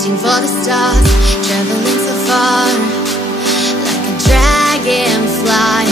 reaching for the stars, traveling so far, like a dragonfly.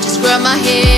Just grab my hand.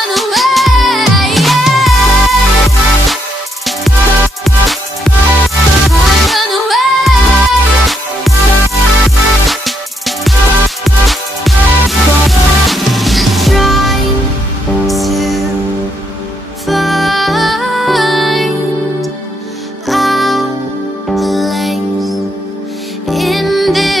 şimdi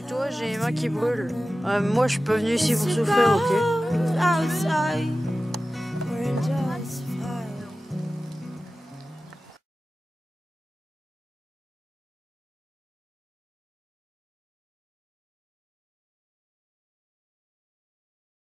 Toi, j'ai les mains qui brûlent. Euh, moi, je suis pas venue ici pour souffrir, ok.